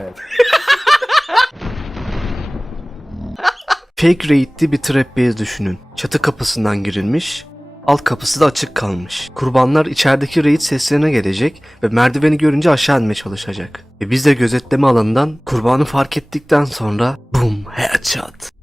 Evet. Fake raid'li bir trap base düşünün. Çatı kapısından girilmiş, alt kapısı da açık kalmış. Kurbanlar içerideki raid seslerine gelecek ve merdiveni görünce aşağı inmeye çalışacak. E biz de gözetleme alanından kurbanı fark ettikten sonra boom headshot.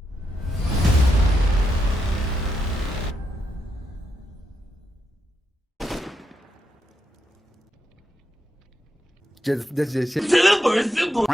Ce- de- ce- şey,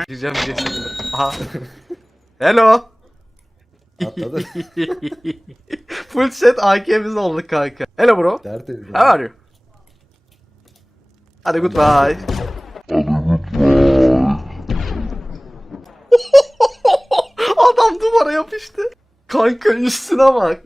Diyeceğim geçelim. Aha. Hello. atladı. Full set AK'miz oldu kanka. Hello bro. Tertemiz. How are you? Hadi goodbye. Adam duvara yapıştı. Kanka üstüne bak.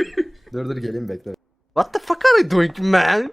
Dur dur geleyim bekle. What the fuck are you doing man?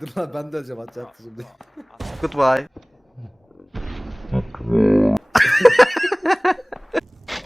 dur lan ben de öleceğim atacaktı şimdi. Goodbye.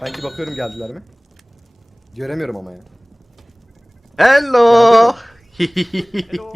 Sanki bakıyorum geldiler mi? Göremiyorum ama ya. Hello. Hello.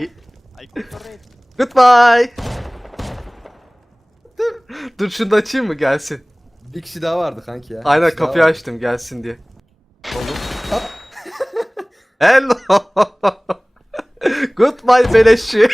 Goodbye. Dur. Dur şunu da açayım mı gelsin. Bir kişi daha vardı kanki ya. Aynen kişi kapıyı açtım gelsin diye. Hello. Goodbye beleşçi.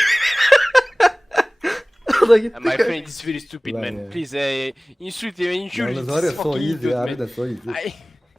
Da gitti. And my friend is very stupid, Ulan man. ya. Please, uh, insult him, insult Yalnız him. var ya This so fucking easy man. harbiden so easy. I...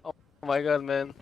Oh my god, man.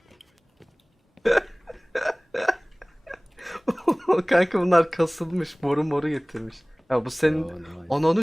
kanka bunlar kasılmış. Moru moru getirmiş. Ya bu senin Oh, nice. ananı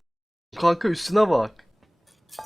kanka üstüne bak.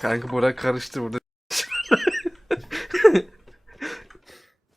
Kanka bura karıştı burada.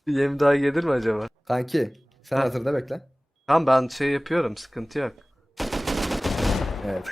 Bir Yem daha gelir mi acaba? Kanki sen Ha. hazırda bekle. Tamam ben şey yapıyorum sıkıntı yok. Evet.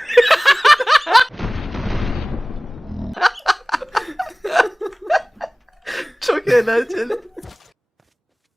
Çok eğlenceli.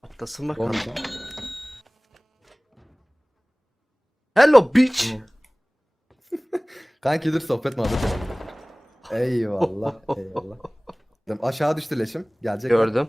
Atlasın bakalım. Olmayacak. Hello bitch. Kanki dur sohbet muhabbet edelim. Eyvallah eyvallah. Aşağı düştü leşim. Gelecek. Gördüm.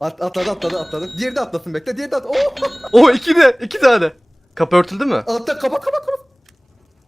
At, atladı atladı atladı. Diğeri de atlasın bekle. Diğeri de at. Oh! O iki de iki tane. Kapı örtüldü mü? Atla kapat kapat.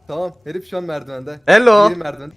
Tamam herif şu an merdivende. Hello. Diğeri merdiven.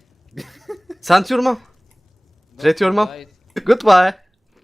Sent yormam. Ret yormam. Guys, Goodbye.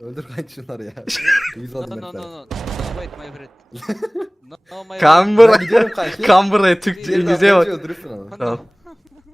Öldür kanki şunları ya. Uyuz No, no, no, herifler. no, no, wait, my friend. No, no, my Come. Ben buraya. gidiyorum kanki. Come buraya Türkçe İngilizceye atlayınca bak. öldürürsün onu. No, Tamam.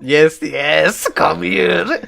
Yes yes come here.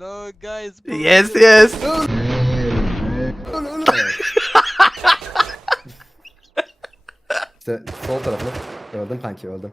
No, guys. Yes yes. işte sol tarafı. Öldüm kanki öldüm.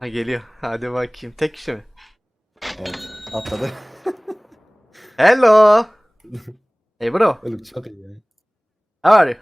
Ha geliyor. Hadi bakayım. Tek kişi mi? Evet. Atladı. Hello. Hey bro. Oğlum çok iyi ya. How are you?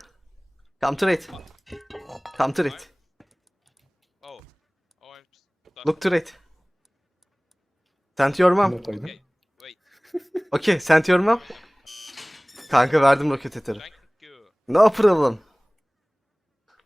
Come to it. Come to it. Oh. Oh, I'm stuck. Look to it. Sent your mom. Okay. Okay, sent your mom. Kanka verdim roket you. No problem.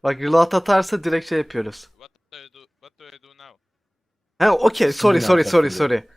Bak reload atarsa direkt şey yapıyoruz. What do I do? What do I do now? Ha okey sorry sorry sorry sorry.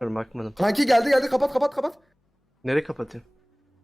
Dur bakmadım. Kanki geldi geldi kapat kapat kapat. Nereye kapatayım?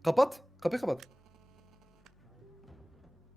Kapat. Kapıyı kapat.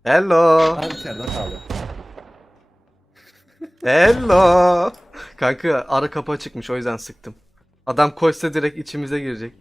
Hello. Abi içeriden kaldı. Hello. Kanka ara kapı çıkmış o yüzden sıktım. Adam koşsa direkt içimize girecek.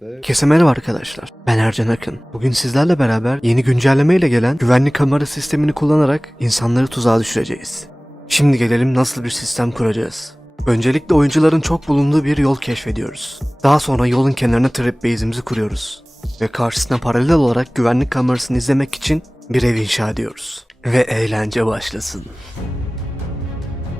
Herkese merhaba arkadaşlar. Ben Ercan Akın. Bugün sizlerle beraber yeni güncelleme ile gelen güvenlik kamera sistemini kullanarak insanları tuzağa düşüreceğiz. Şimdi gelelim nasıl bir sistem kuracağız. Öncelikle oyuncuların çok bulunduğu bir yol keşfediyoruz. Daha sonra yolun kenarına trap base'imizi kuruyoruz. Ve karşısına paralel olarak güvenlik kamerasını izlemek için bir ev inşa ediyoruz. Ve eğlence başlasın.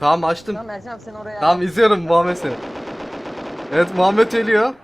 Tamam açtım. Tamam Ercan sen oraya. Tamam izliyorum Muhammed seni. Evet Muhammed ölüyor.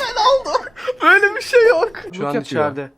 ben oldu. Böyle bir şey yok. Şu an yapıyor. içeride.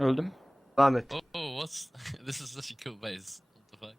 Öldüm. Devam et. Oh, what's this is such a cool base. What the fuck?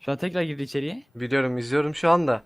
Şu an tekrar girdi içeriye. Biliyorum izliyorum şu anda.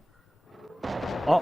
Aa,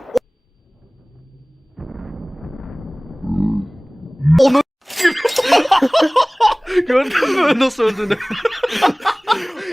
Gördün mü nasıl öldüğünü?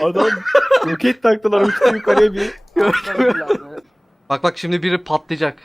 Adam roket taktılar uçtu yukarıya bir. Bak bak şimdi biri patlayacak.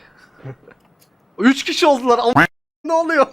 Üç kişi oldular. Ama ne oluyor?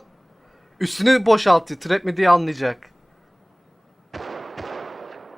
Üstünü boşaltıyor. Trap mi diye anlayacak.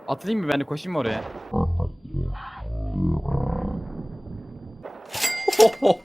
Atlayayım mı ben de koşayım mı oraya?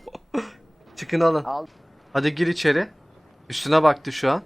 Çıkın alın. Al. Hadi gir içeri. Üstüne baktı şu an.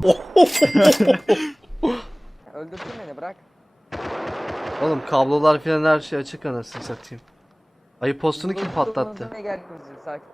Öldürsün beni bırak. Oğlum kablolar falan her şey açık anasını satayım. Ayı postunu kim patlattı? Ne geldi kızım sakin.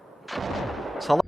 Salak.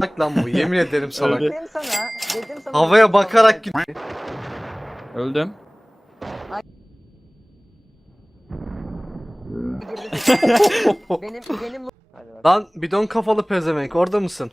Salak lan bu yemin ederim salak. Dedim sana. Dedim sana. Havaya bakarak gidiyor. Öldüm. benim benim. Hadi bak. Lan bidon kafalı pezevenk orada mısın?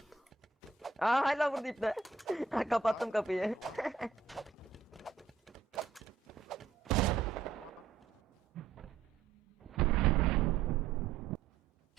Aa hala burada ipne. Kapattım kapıyı.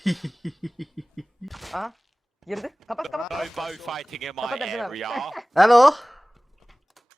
Aa girdi. Kapat kapat. Kapat. bow fighting in my Kapat Ersin abi. area. Hello?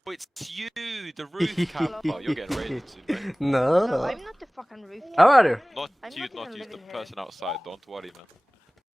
Oh, it's you, the roof camper. You're getting raided soon, mate. No, No. I'm not the fucking roof. How are you? Not I'm you, not not even you, the living here. person outside. Don't worry, man.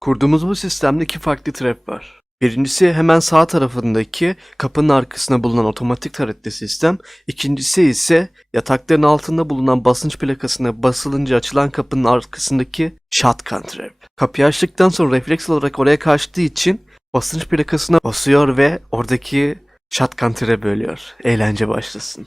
Kurduğumuz bu sistemde iki farklı trap var. Birincisi hemen sağ tarafındaki kapının arkasında bulunan otomatik taretli sistem. İkincisi ise yatakların altında bulunan basınç plakasına basılınca açılan kapının arkasındaki shotgun trap. Kapıyı açtıktan sonra refleks olarak oraya kaçtığı için basınç plakasına basıyor ve oradaki shotgun trap'i ölüyor. Eğlence başlasın.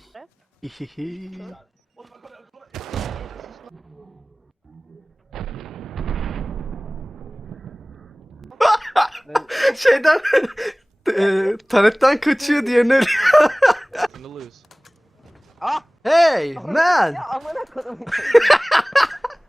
Şeyden e, taretten kaçıyor diğerine Ah Hey man! ya amına kodum.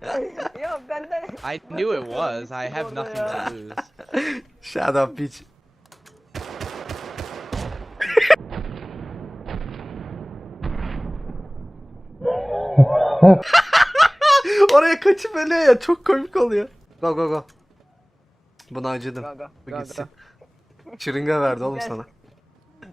ya benden. I knew it was. I have nothing to lose. Shut up bitch. Oraya kaçıp ölüyor ya çok komik oluyor. Go go go. Buna acıdım. Gaga. Bu gaga. gitsin. Çırınga verdi oğlum sana.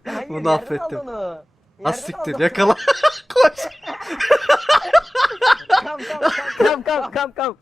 Hayır, Bunu affettim. Az siktir yakala. Koş. Kam kam kam kam kam kam.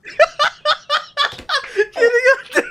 Geri geldi.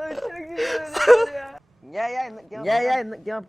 Ay çok güzel ya. Ya ya ya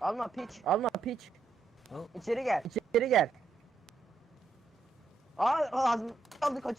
Alma piç. Alma piç. İçeri gel. İçeri gel. Aa ağzım aldı kaç.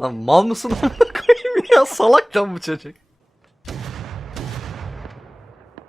Lan mal mısın amına koyayım ya salak lan bu çocuk.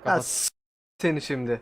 Ya seni şimdi.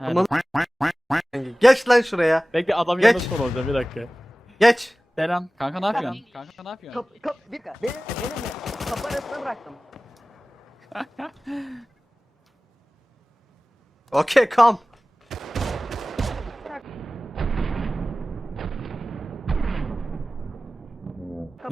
Aman Geç lan şuraya. Bekle adam Geç. yanında son olacağım bir dakika. Geç. Selam. Kanka ne yapıyorsun? Kanka ne yapıyorsun? Kap kap bir dakika. Benim benim kapı arasına bıraktım. Okey come.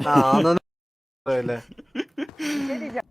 Ha ananı öyle. Bir şey diyeceğim.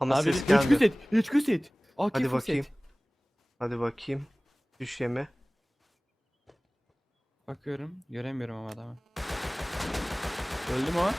Ama Abi ses üç gelmiyor. set. Üç set. AK Hadi bakayım. set. Hadi bakayım. Düş yeme. Bakıyorum. Göremiyorum ama adamı. Öldü mü o?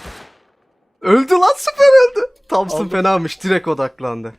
Öldü lan süper öldü. Thompson Aldım. fenamış direkt odaklandı.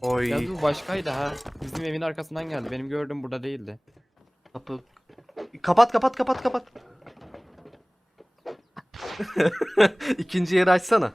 Oy. Ya bu başkaydı ha. Bizim evin arkasından geldi. Benim gördüğüm burada değildi. Kapı. Kapat kapat kapat kapat. İkinci yeri açsana.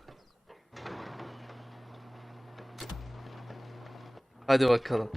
Hadi bakalım.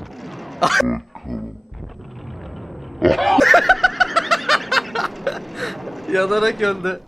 Yanarak öldü.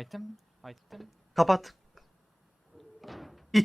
Item. Item. Kapat.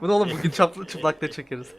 Bunu oğlum bugün çaplı çıplakta çekeriz.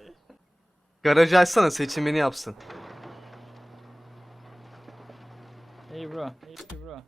Garajı açsana seçimini yapsın. Hey bro. Hey bro.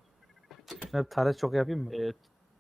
Hep taret çok yapayım mı? Evet.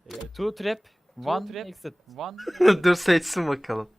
Ee, two trap. One trap. Exit. One. Dur seçsin bakalım.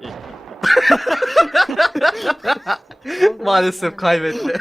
Maalesef kaybetti.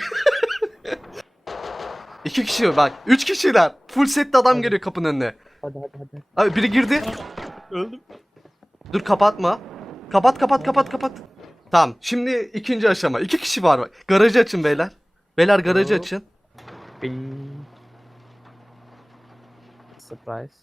İki kişi bak. Üç kişiler. Full setli adam geliyor kapının önüne. Hadi hadi hadi. Abi biri girdi. Öldüm. Dur kapatma. Kapat kapat kapat kapat. Tamam. Şimdi ikinci aşama. İki kişi var. bak. Garajı açın beyler. Beyler garajı Hop. açın. Bing. Surprise.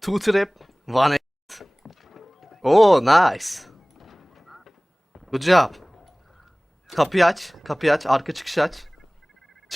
Two trap. One eight. Oh nice. Good job. Kapıyı aç. Kapıyı aç. Arka çıkışı aç.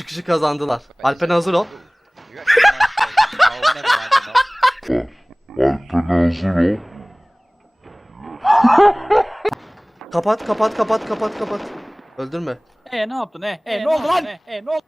Çıkışı kazandılar. Alpen hazır ol. Never land enough. Kapat kapat kapat kapat kapat. Öldürme. E ne yaptın e? E ne oldu lan? E ne oldu?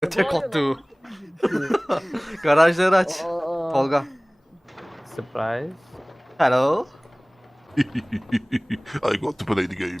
Tek attı. Garajları aç. Tolga. Surprise. Hello. I got to play the game.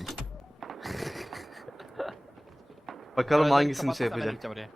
Bakalım hangisini Kapat, şey yapacak. gideceğim oraya.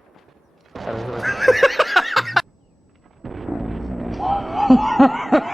Hadi, hadi.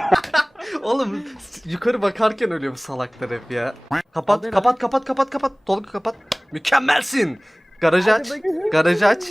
Oğlum yukarı bakarken ölüyor bu salaklar hep ya. Kapat kapat kapat kapat kapat. Tolga kapat. Mükemmelsin. Garajı aç. Garajı aç.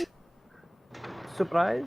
Surprise.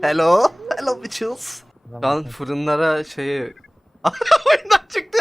Hello. Hello bitches. An fırınlara şeyi... Oyundan çıktı.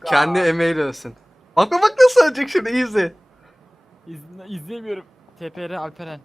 Kendi emeğiyle ölsün. Bak bak nasıl ölecek şimdi iyi İzle, izleyemiyorum. TPR Alperen.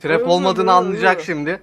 Trap olmadığını anlayacak şimdi.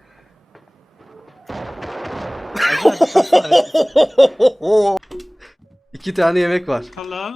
İki tane yemek var. Hello.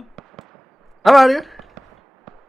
How are you?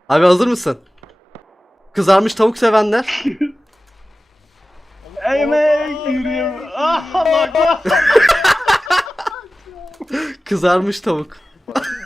Abi hazır mısın? Kızarmış tavuk sevenler. Emek yürüyorum. Ah Allah Kızarmış tavuk.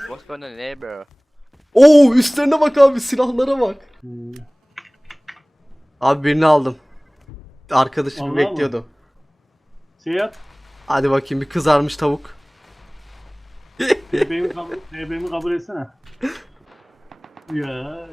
What's going on there, bro? Oo üstlerine bak abi silahlara bak. Abi birini aldım. Arkadaşım Vallahi bekliyordu. Şey yap. Hadi bakayım bir kızarmış tavuk. TB'mi kabul, TB'mi kabul etsene. Ya.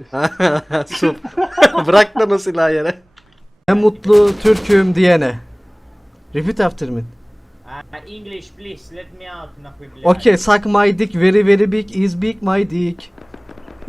Su. Bırak lan o silahı yere. En mutlu Türk'üm diyene. Repeat after me. English please let me out. Okay, suck my dick very very big is big my dick.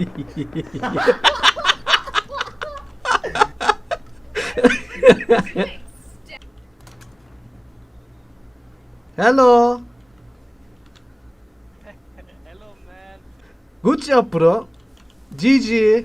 Hello. Hello, man. Good job bro. GG.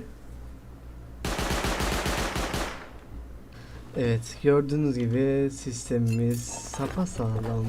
Evet gördüğünüz gibi sistemimiz sapasağlam.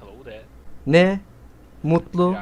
Hello there. Ne? Mutlu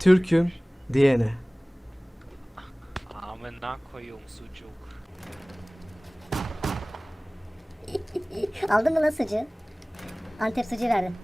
Türk'üm diyene. Amına koyuyorum sucuk. Aldın mı lan sıcı? Antep sıcı verdim.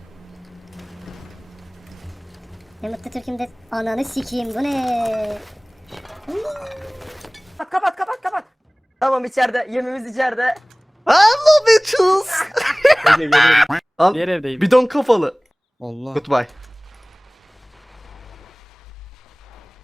Ne mutlu Türk'ümde ananı sikeyim bu ne? Kapat kapat kapat. Tamam içeride yemimiz içeride. Hello bitches. Al Diğer evdeyim. bidon kafalı. Allah. Goodbye.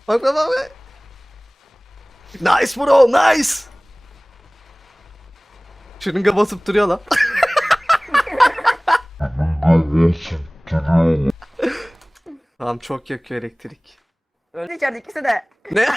Bak bak bak. bak. Nice bro nice. Şırınga basıp duruyor lan. tamam çok yakıyor elektrik. Öldü içeride ikisi de. Ne?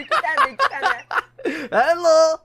İki tane iki tane. Hello.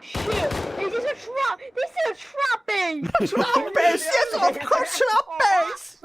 This is a trap. This is a trapping. Base yes of course base.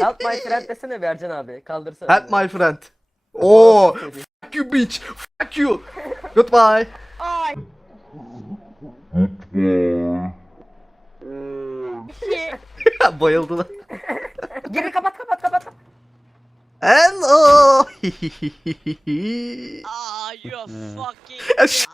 Help my friend desene bir Ercan abi. Kaldırsana. Help my friend. Oo. Fuck you bitch. Fuck you. Goodbye. Ay. Bayıldılar. Geri kapat kapat kapat. Hello. Ah, you are fucking.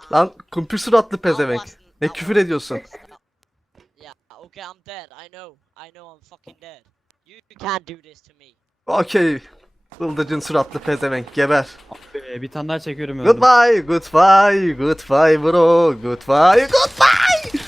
Lan kumpir suratlı pezevenk. Ne küfür ediyorsun? Yeah, okay, I'm dead. I know. I know I'm fucking dead. You can't do this to me. Okey. Bıldırcın suratlı pezevenk geber. Ee, bir tane daha çekiyorum öldüm. Goodbye, goodbye, goodbye bro, goodbye, goodbye.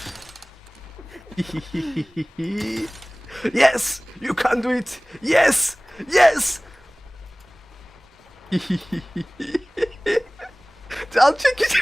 yes, you can do it. Yes, yes. Can çekici.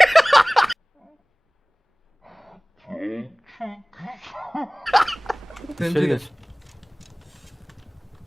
İçeri geç.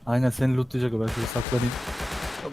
Aynen seni lootlayacak o ben şöyle saklanayım.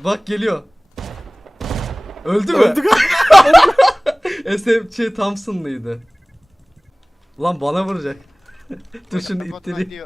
Bak geliyor. Öldü mü? Öldü SMC Thompson'lıydı. Lan bana vuracak. Dur şunu ittireyim.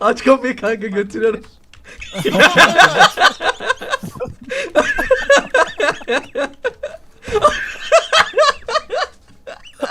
Aç kapıyı kanka götürüyorum.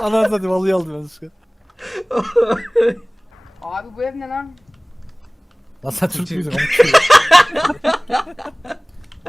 Anam hadi vallahi aldım yanlışlıkla. Abi bu ev ne lan? Lan sen Türk müydün?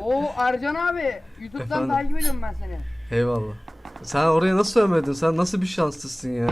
Oo Ercan abi. YouTube'dan Efendim? takip ediyorum ben seni. Eyvallah. Sen oraya nasıl ölmedin? Sen nasıl bir şanslısın ya?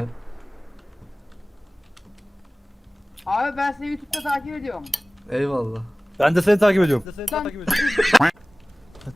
Abi ben seni YouTube'da takip ediyorum. Eyvallah. Ben de seni takip ediyorum. Sen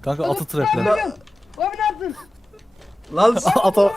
Kanka atı trapler. Abi ne yaptın? Lan Ata.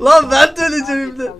lan ben de öleceğim şimdi.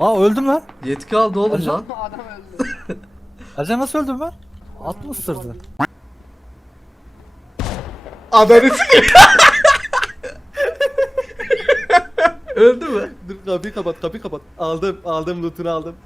Aa öldüm lan. Yetki aldı oğlum lan. Adam öldü. Ercan nasıl öldüm ben? At mı ısırdı? Ananı Öldü mü? Dur kapıyı kapat kapıyı kapat. Aldım aldım lootunu aldım.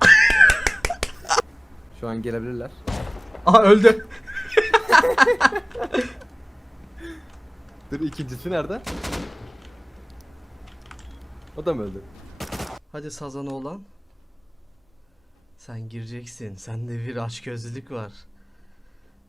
Şu an gelebilirler. Aha öldü. Dur ikincisi nerede? O da mı öldü? Hadi sazan oğlan. Sen gireceksin. Sende bir açgözlülük var.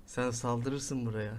Sen saldırırsın buraya.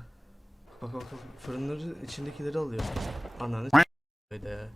Bak bak bak fırınları içindekileri alıyor. Ananı öyle.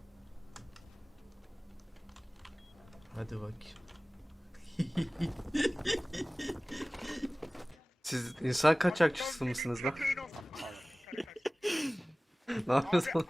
Hadi bak. Siz insan kaçakçısı mısınız lan? ne yapıyorsun?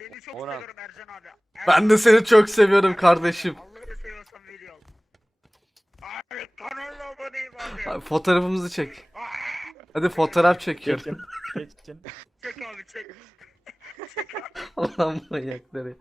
Seni çok seviyorum Ercan abi. Ben de seni çok seviyorum kardeşim. Allah'ını seviyorsan veriyorum. Abi kanalına aboneyim abi. Abi, Fotoğrafımızı çek. Hadi fotoğraf çekiyorum. Çek abi çek. Allah'ım manyakları.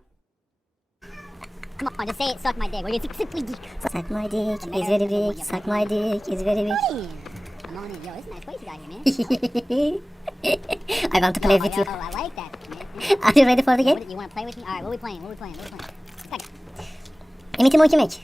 Come on, just say it, suck my dick. Or you suck my dick. Suck my dick is very big. Suck my dick is very big. I'm on it. Yo, it's a nice place you got here, man. I want to play with you. Oh, I like that, man. Are you ready for the game? You want to play with me? All right, what we playing? What we playing? What we playing? Monkey make.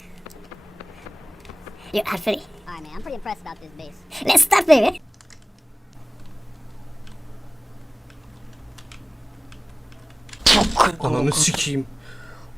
You are free. all right, man. I'm pretty impressed about this base. Let's start baby. Ananı sikeyim.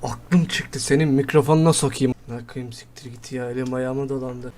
Aklım çıktı senin mikrofonuna sokayım. Ne koyayım siktir git ya elim ayağıma dolandı.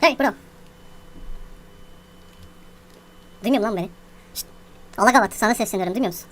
Hey bro. Duymuyor lan beni? Şşt. Allah kavat sana sesleniyorum duymuyor musun?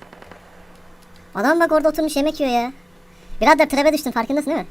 Adam bak orada oturmuş yemek yiyor ya. Birader trebe düştün farkındasın değil mi?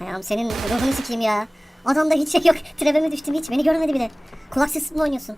Ayağım senin ruhunu sikeyim ya. Adamda hiç şey yok. Trebe mi düştüm hiç beni görmedi bile. Kulaksız mı oynuyorsun?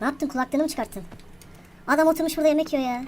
Ne yaptın kulaklığını mı çıkarttın? Adam oturmuş burada yemek yiyor ya.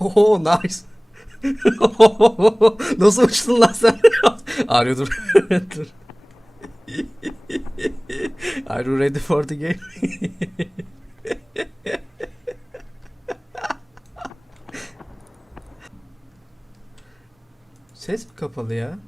Oho nice. Nasıl uçtun lan sen? Arıyor dur. Are you ready for the game? Ses mi kapalı ya?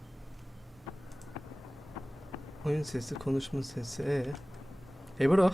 Oyun sesi, konuşma sesi. Ee? Hey bro.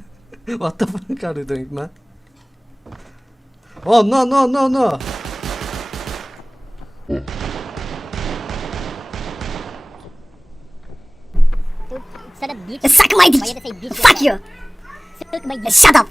What the fuck are you doing man? Oh no no no no. dude, instead of bitch, Suck my dick. Fuck you. Dick. Shut up.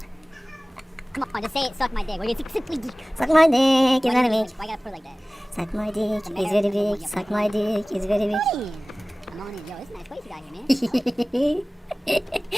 Come on, just say it, suck my dick. Suck my dick. Suck my dick is very big. why gotta put it like that? Suck my dick is very big. Suck my dick is very big. I'm on it. Yo, it's a nice place you got here, man.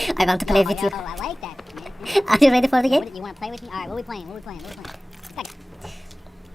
I want to play with you. oh, I like that, man. Are you ready for the game? You want to play with me? All right, what we playing? What we playing? What we playing? Like,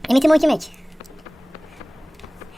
Imiti monkey make.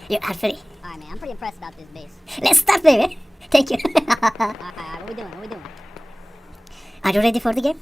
You are free. all right, man. I'm pretty impressed about this base. Let's start, baby. Thank you. Are you ready for the game?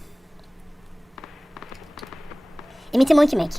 Imiti monkey make.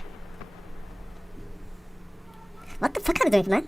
What the fuck are you doing, man?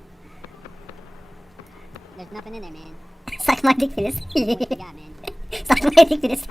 There's nothing in there, man. Suck my dick, please. Suck my dick, please.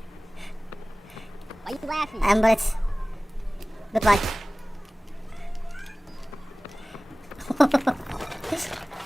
Why you laughing? I'm Brett. Goodbye.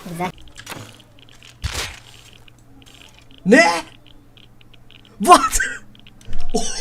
Güzel. Ne? What?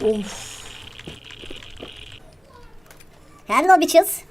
of. Hello, bitches.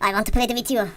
I want to play with you.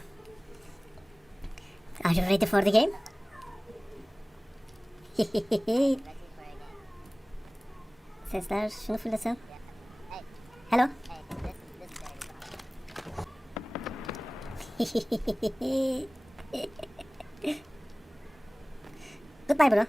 Are you ready for the game? Sesler şunu fırlasın. Hello. Goodbye bro.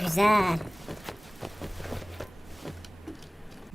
Güzel.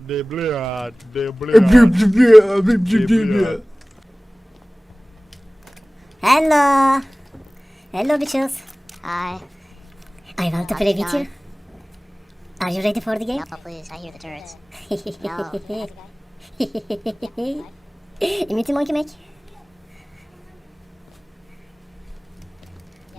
Deblead, deblead. Hello. Hello bitches. Hi. I want to play with you. Are you ready for the game? No, please. I hear the turrets. Immunity monkey make.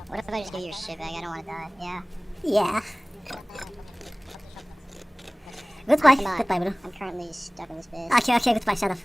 What if I just get your shit back? I don't want to die. Yeah. Yeah. Goodbye. Goodbye, bro. I'm currently stuck in this base. Okay, okay, goodbye. Shut up.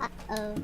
Uh-oh.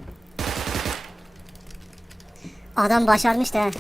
Adam başarmıştı ha.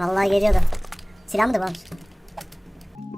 Vallahi geliyordu. Silah mı da varmış?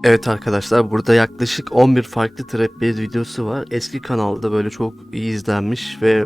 Evet arkadaşlar burada yaklaşık 11 farklı trap base videosu var. Eski kanalda böyle çok iyi izlenmiş ve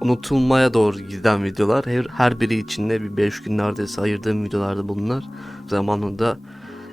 unutulmaya doğru giden videolar. Her, her biri içinde bir 5 gün neredeyse ayırdığım videolarda bunlar. Zamanında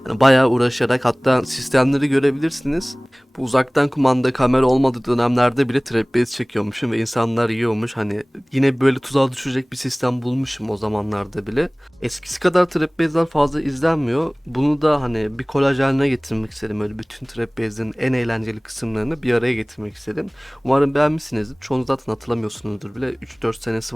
yani bayağı uğraşarak hatta sistemleri görebilirsiniz. Bu uzaktan kumanda kamera olmadığı dönemlerde bile trap base çekiyormuşum ve insanlar yiyormuş. Hani yine böyle tuzağa düşecek bir sistem bulmuşum o zamanlarda bile. Eskisi kadar trap base'ler fazla izlenmiyor. Bunu da hani bir kolaj haline getirmek istedim. Öyle bütün trap base'in en eğlenceli kısımlarını bir araya getirmek istedim. Umarım beğenmişsinizdir. Çoğunu zaten hatırlamıyorsunuzdur bile. 3-4 senesi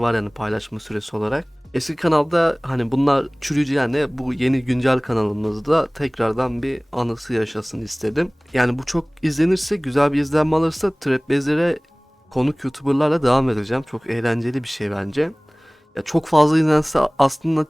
var yani paylaşma süresi olarak. Eski kanalda hani bunlar çürüyücü yani bu yeni güncel kanalımızda tekrardan bir anısı yaşasın istedim. Yani bu çok izlenirse güzel bir izlenme alırsa trap base'lere konuk youtuberlarla devam edeceğim. Çok eğlenceli bir şey bence. Ya çok fazla izlense aslında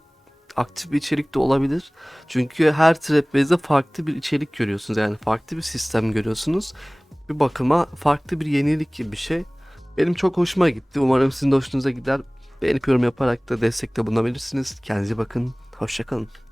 aktif bir içerik de olabilir. Çünkü her trap base'de farklı bir içerik görüyorsunuz. Yani farklı bir sistem görüyorsunuz. Bir bakıma farklı bir yenilik gibi bir şey. Benim çok hoşuma gitti. Umarım sizin de hoşunuza gider. Beğenip yorum yaparak da destekte bulunabilirsiniz. Kendinize bakın. Hoşçakalın.